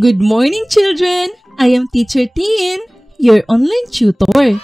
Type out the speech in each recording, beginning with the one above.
Good morning, children! I am Teacher Tine, your online tutor.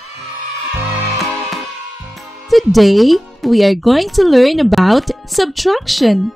Today, we are going to learn about subtraction.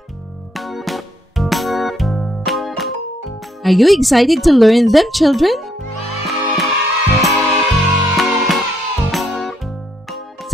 Are you excited to learn them, children?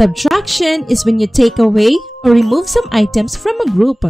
Subtraction is when you take away or remove some items from a group.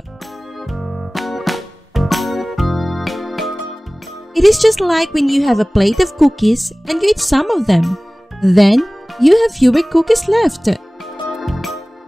It is just like when you have a plate of cookies and you eat some of them. Then, you have fewer cookies left.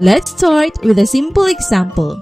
Let's start with a simple example.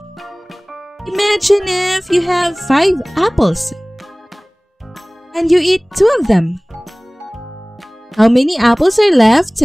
Imagine if you have 5 apples and you eat 2 of them. How many apples are left?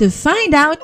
To find out,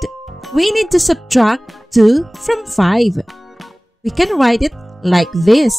we need to subtract 2 from 5. We can write it like this.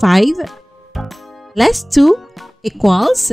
5 less 2 equals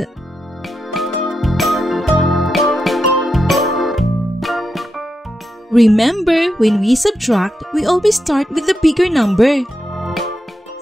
Remember, when we subtract, we always start with the bigger number.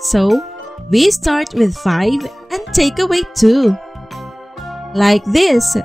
So, we start with 5 and take away 2. Like this.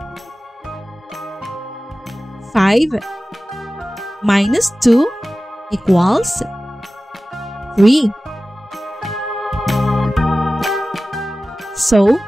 5 minus 2 equals 3. So,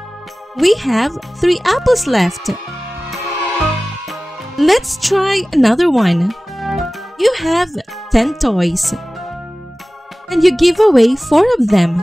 we have 3 apples left. Let's try another one. You have 10 toys and you give away 4 of them.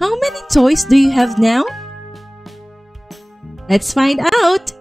How many toys do you have now? Let's find out.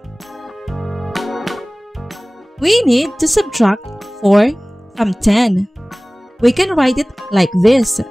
We need to subtract 4 from 10. We can write it like this.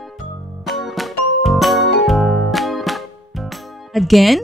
Again,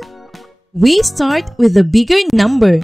we start with the bigger number,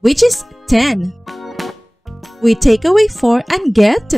which is 10. We take away 4 and get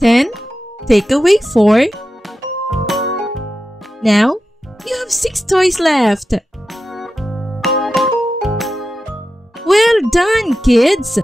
10 take away 4. Now, you have 6 toys left. Done, kids!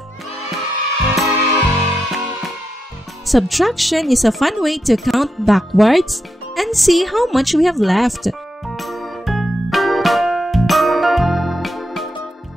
Subtraction is a fun way to count backwards and see how much we have left.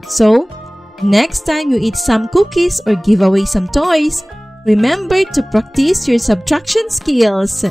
So, next time you eat some cookies or give away some toys, remember to practice your subtraction skills.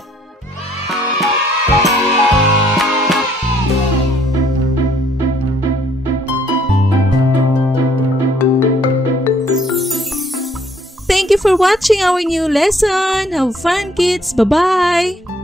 For watching our new lesson. Have fun, kids. Bye-bye.